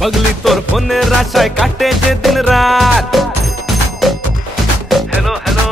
पगली तोर फोने राशाय काटे जे दिन रात। हेलो हेलो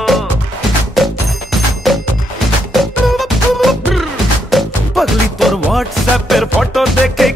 पगली तोर व्हाट्सएप पर फ़ोटो देखे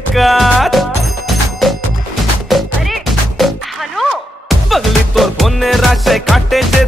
अरे हेलो पगली तोर फोने राशाय काटे जे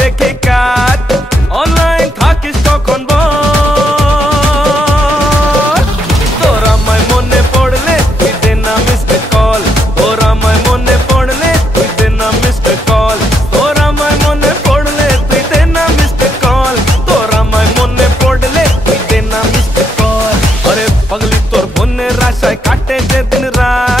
और बुन राशा काटे जे दिन रात।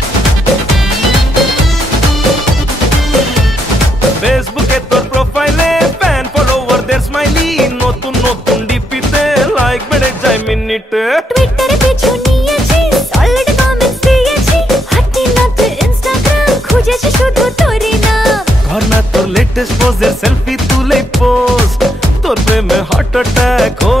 मिनट। ट्विटर पे छुनिए छी सॉलिड कमेंट्स दिए छी हटे ना तो इंस्टाग्राम खोजे छी शुद्ध तोरे नाम। घर ना तो लेटेस्ट पोज सेल्फी तू ले पोस्ट तोरे में हार्ट अटैक हो